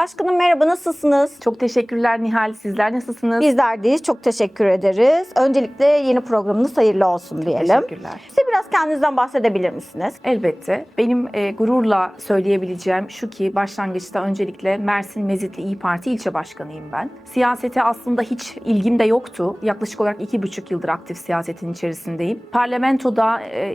Başkanım merhaba nasılsınız? Çok teşekkürler Nihal. Sizler nasılsınız? Bizler deyiz. Çok teşekkür ederiz. Öncelikle yeni programınız hayırlı olsun diyelim. Teşekkürler. Size biraz kendinizden bahsedebilir misiniz? Elbette. Benim e, gururla söyleyebileceğim şu ki başlangıçta öncelikle Mersin Mezitli İyi Parti ilçe başkanıyım ben. Siyasete aslında hiç ilgim de yoktu. Yaklaşık olarak iki buçuk yıldır aktif siyasetin içerisindeyim. Parlamentoda e,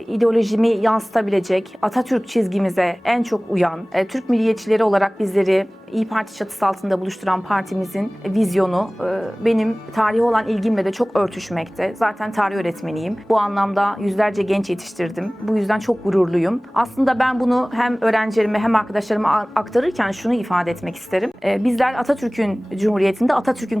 ideolojimi yansıtabilecek, Atatürk çizgimize en çok uyan, e, Türk milliyetçileri olarak bizleri İyi Parti çatısı altında buluşturan partimizin vizyonu e, benim tarihe olan ilgimle de çok örtüşmekte. Zaten tarih öğretmeniyim. Bu anlamda yüzlerce genç yetiştirdim. Bu yüzden çok gururluyum. Aslında ben bunu hem öğrencilerime hem arkadaşlarıma aktarırken şunu ifade etmek isterim. E, Bizler Atatürk'ün Cumhuriyeti'nde Atatürk'ün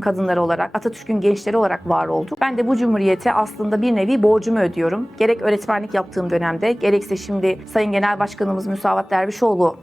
kadınları olarak, Atatürk'ün gençleri olarak var olduk. Ben de bu Cumhuriyete aslında bir nevi borcumu ödüyorum. Gerek öğretmenlik yaptığım dönemde, gerekse şimdi Sayın Genel Başkanımız Müsavat Dervişoğlu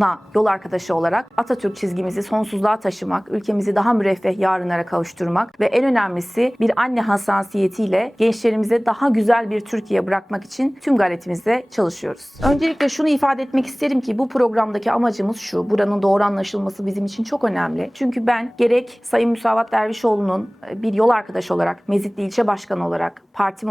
na yol arkadaşı olarak Atatürk çizgimizi sonsuzluğa taşımak, ülkemizi daha müreffeh yarınlara kavuşturmak ve en önemlisi bir anne hassasiyetiyle gençlerimize daha güzel bir Türkiye bırakmak için tüm gayretimizle çalışıyoruz. Öncelikle şunu ifade etmek isterim ki bu programdaki amacımız şu, buranın doğru anlaşılması bizim için çok önemli. Çünkü ben gerek Sayın Müsavat Dervişoğlu'nun e, bir yol arkadaşı olarak, Mezitli ilçe başkanı olarak partim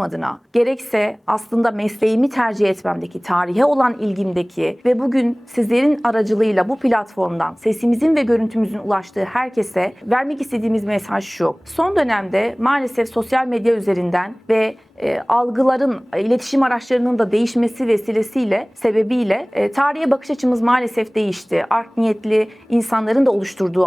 adına, gerekse aslında mesleğimi tercih etmemdeki, tarihe olan ilgimdeki ve bugün sizlerin aracılığıyla bu platformdan sesimizin ve görüntümüzün ulaştığı herkese vermek istediğimiz mesaj şu. Son dönemde maalesef sosyal medya üzerinden ve e, algıların, iletişim araçlarının da değişmesi vesilesiyle, sebebiyle e, tarihe bakış açımız maalesef değişti. Art niyetli insanların da oluşturduğu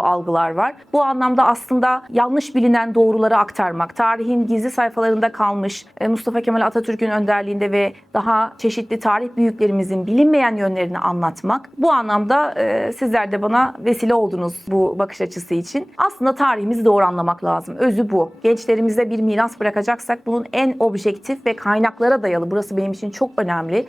algılar var. Bu anlamda aslında yanlış bilinen doğruları aktarmak, tarihin gizli sayfalarında kalmış e, Mustafa Kemal Atatürk'ün önderliğinde ve daha çeşitli tarih büyüklerimizin bilinmeyen yönlerini anlatmak. Bu anlamda e, sizler de bana vesile oldunuz bu bakış açısı için. Aslında tarihimizi doğru anlamak lazım. Özü bu. Gençlerimize bir miras bırakacaksak bunun en objektif ve kaynaklara dayalı. Burası benim için çok önemli.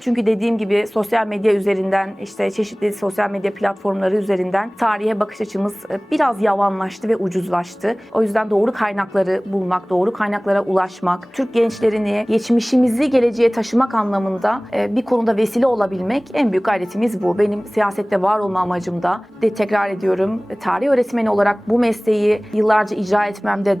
Çünkü dediğim gibi sosyal medya üzerinden işte çeşitli sosyal medya platformları üzerinden tarihe bakış açımız e, biraz yavanlaştı ve ucuzlaştı. O yüzden doğru kaynakları bulmak, doğru kaynaklara ulaşmak, Türk gençlerini geçmişimizi geleceğe taşımak anlamında e, bir konuda vesile olabilmek en büyük gayretimiz bu. Benim siyasette var olma amacım da de tekrar ediyorum e, tarih öğretmeni olarak bu mesleği yıllarca icra etmemde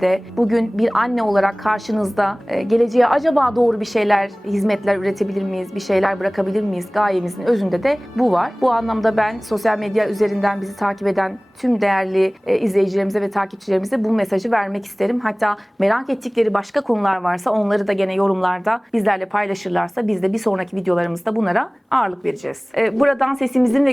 de bugün bir anne olarak karşınızda e, geleceğe acaba doğru bir şeyler, hizmetler üretebilir miyiz, bir şeyler bırakabilir miyiz gayemizin özünde de bu var. Bu anlamda ben sosyal medya üzerinden bizi takip eden tüm değerli e, izleyicilerimize ve takipçilerimize bu mesajı vermek isterim. Hatta merak ettikleri başka konular varsa onları da gene yorumlarda bizlerle paylaşırlarsa biz de bir sonraki videolarımızda bunlara ağırlık vereceğiz. E, buradan sesimizin ve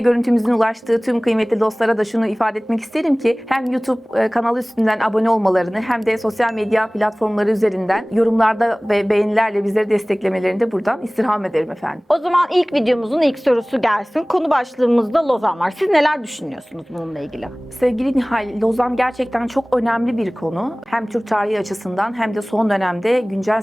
görüntümüzün ulaştığı tüm kıymetli dostlara da şunu ifade etmek isterim ki hem YouTube e, kanalı üstünden abone olmalarını hem de sosyal medya platformları üzerinden yorumlarda ve beğenilerle bizleri desteklemelerini de buradan istirham ederim efendim. O zaman ilk videomuzun ilk sorusu gelsin. Konu başlığımızda Lozan var. Siz neler düşünüyorsunuz bununla ilgili? Sevgili Nihal, Lozan gerçekten çok önemli bir konu. Hem Türk tarihi açısından hem de son dönemde güncel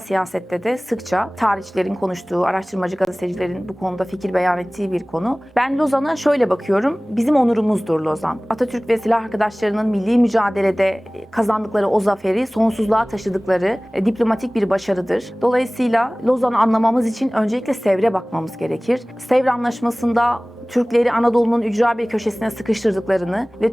siyasette de sıkça tarihçilerin konuştuğu, araştırmacı gazetecilerin bu konuda fikir beyan ettiği bir konu. Ben Lozan'a şöyle bakıyorum. Bizim onurumuzdur Lozan. Atatürk ve silah arkadaşlarının milli mücadelede kazandıkları o zaferi sonsuzluğa taşıdıkları e, diplomatik bir başarıdır. Dolayısıyla Lozan'ı anlamamız için öncelikle Sevr'e bakmamız gerekir. Sevr Anlaşması'nda Türkleri Anadolu'nun ücra bir köşesine sıkıştırdıklarını ve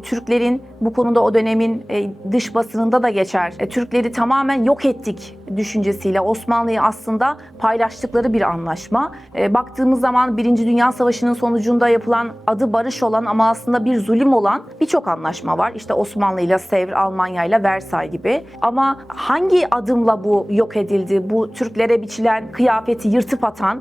Türklerin bu konuda o dönemin e, dış basınında da geçer. e, Türkleri tamamen yok ettik düşüncesiyle Osmanlı'yı aslında paylaştıkları bir anlaşma. E, Baktığımız zaman Birinci Dünya Savaşı'nın sonucunda yapılan adı barış olan ama aslında bir zulüm olan birçok anlaşma var. İşte Osmanlı ile Sevr, Almanya ile Versay gibi. Ama hangi adımla bu yok edildi? Bu Türklere biçilen kıyafeti yırtıp atan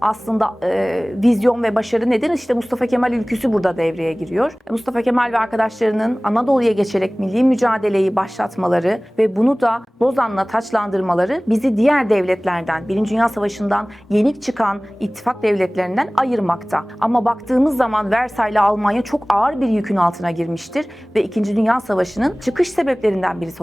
aslında e, vizyon ve başarı nedir? İşte Mustafa Kemal ülküsü burada devreye giriyor. Mustafa Kemal ve arkadaşlarının Anadolu'ya geçerek milli mücadeleyi başlatmaları ve bunu da Lozan'la taçlandırmaları bizi diğer devletlerden, Birinci Dünya Savaşı'ndan yenik çıkan ittifak devletlerinden ayırmakta. Ama baktığımız zaman Versay ile Almanya çok ağır bir yükün altına girmiştir ve İkinci Dünya Savaşı'nın çıkış sebeplerinden birisi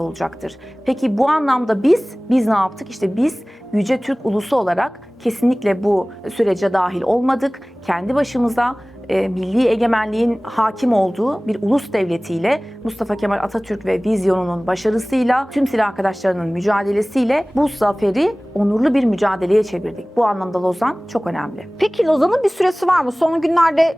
olacaktır. Peki bu anlamda biz, biz ne yaptık? İşte biz Yüce Türk ulusu olarak kesinlikle bu sürece dahil olmadık. Kendi başımıza e, milli egemenliğin hakim olduğu bir ulus devletiyle Mustafa Kemal Atatürk ve vizyonunun başarısıyla tüm silah arkadaşlarının mücadelesiyle bu zaferi onurlu bir mücadeleye çevirdik. Bu anlamda Lozan çok önemli. Peki Lozan'ın bir süresi var mı? Son günlerde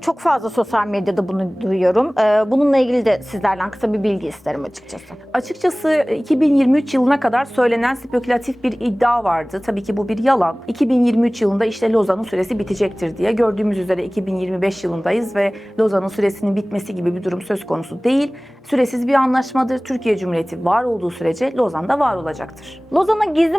çok fazla sosyal medyada bunu duyuyorum. Ee, bununla ilgili de sizlerden kısa bir bilgi isterim açıkçası. Açıkçası 2023 yılına kadar söylenen spekülatif bir iddia vardı. Tabii ki bu bir yalan. 2023 yılında işte Lozan'ın süresi bitecektir diye. Gördüğümüz üzere 2025 yılındayız ve Lozan'ın süresinin bitmesi gibi bir durum söz konusu değil. Süresiz bir anlaşmadır. Türkiye Cumhuriyeti var olduğu sürece Lozan'da var olacaktır. Lozan'ın gizli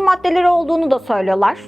maddeleri olduğunu da söylüyorlar.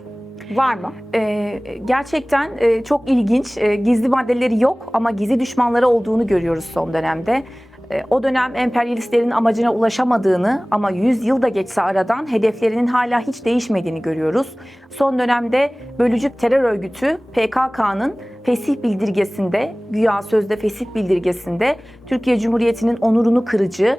Var mı? Ee, gerçekten e, çok ilginç. E, gizli maddeleri yok ama gizli düşmanları olduğunu görüyoruz son dönemde. E, o dönem emperyalistlerin amacına ulaşamadığını ama 100 yıl da geçse aradan hedeflerinin hala hiç değişmediğini görüyoruz. Son dönemde bölücü terör örgütü PKK'nın fesih bildirgesinde, güya sözde fesih bildirgesinde Türkiye Cumhuriyeti'nin onurunu kırıcı,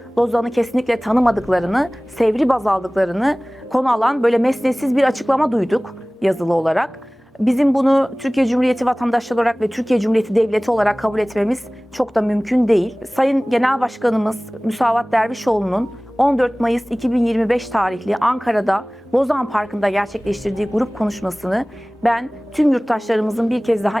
Lozan'ı kesinlikle tanımadıklarını, sevri baz aldıklarını konu alan böyle mesnetsiz bir açıklama duyduk yazılı olarak. Bizim bunu Türkiye Cumhuriyeti vatandaşları olarak ve Türkiye Cumhuriyeti devleti olarak kabul etmemiz çok da mümkün değil. Sayın Genel Başkanımız Müsavat Dervişoğlu'nun 14 Mayıs 2025 tarihli Ankara'da Lozan Parkı'nda gerçekleştirdiği grup konuşmasını ben tüm yurttaşlarımızın bir kez daha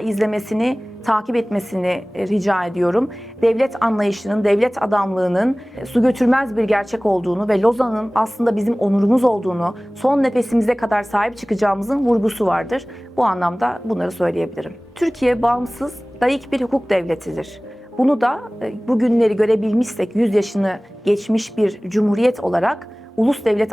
izlemesini, takip etmesini e, rica ediyorum. Devlet anlayışının, devlet adamlığının e, su götürmez bir gerçek olduğunu ve Lozan'ın aslında bizim onurumuz olduğunu, son nefesimize kadar sahip çıkacağımızın vurgusu vardır. Bu anlamda bunları söyleyebilirim. Türkiye bağımsız, layık bir hukuk devletidir. Bunu da e, bugünleri görebilmişsek 100 yaşını geçmiş bir cumhuriyet olarak ulus devlet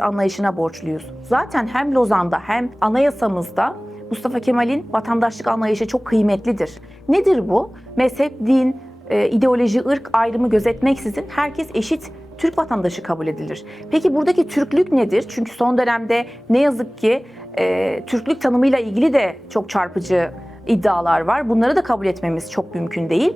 anlayışına borçluyuz. Zaten hem Lozan'da hem anayasamızda Mustafa Kemal'in vatandaşlık anlayışı çok kıymetlidir. Nedir bu? Mezhep, din, e, ideoloji, ırk ayrımı gözetmeksizin herkes eşit Türk vatandaşı kabul edilir. Peki buradaki Türklük nedir? Çünkü son dönemde ne yazık ki e, Türklük tanımıyla ilgili de çok çarpıcı iddialar var. Bunları da kabul etmemiz çok mümkün değil.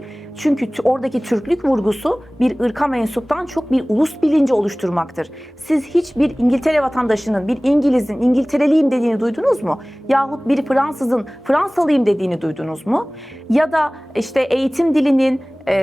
Çünkü oradaki Türklük vurgusu bir ırka mensuptan çok bir ulus bilinci oluşturmaktır. Siz hiç bir İngiltere vatandaşının, bir İngiliz'in İngiltereliyim dediğini duydunuz mu? Yahut bir Fransızın Fransalıyım dediğini duydunuz mu? Ya da işte eğitim dilinin, e,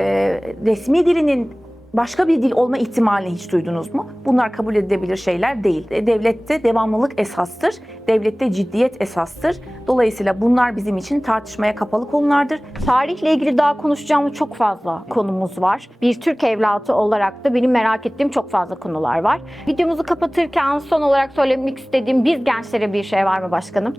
resmi dilinin başka bir dil olma ihtimalini hiç duydunuz mu? Bunlar kabul edilebilir şeyler değil. E, Devlette devamlılık esastır. Devlette ciddiyet esastır. Dolayısıyla bunlar bizim için tartışmaya kapalı konulardır. Tarihle ilgili daha konuşacağımız çok fazla konumuz var. Bir Türk evlatı olarak da benim merak ettiğim çok fazla konular var. Videomuzu kapatırken son olarak söylemek istediğim biz gençlere bir şey var mı başkanım?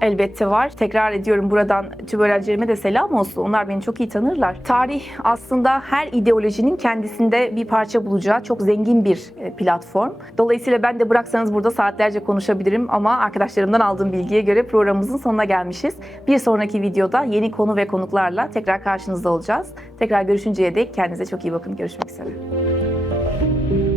Elbette var. Tekrar ediyorum buradan tüm öğrencilerime de selam olsun. Onlar beni çok iyi tanırlar. Tarih aslında her ideolojinin kendisinde bir parça bulacağı çok zengin bir e, platform. Dolayısıyla ben de bıraksanız burada saatlerce konuşabilirim ama arkadaşlarımdan aldığım bilgiye göre programımızın sonuna gelmişiz. Bir sonraki videoda yeni konu ve konuklarla tekrar karşınızda olacağız. Tekrar görüşünceye dek kendinize çok iyi bakın. Görüşmek üzere.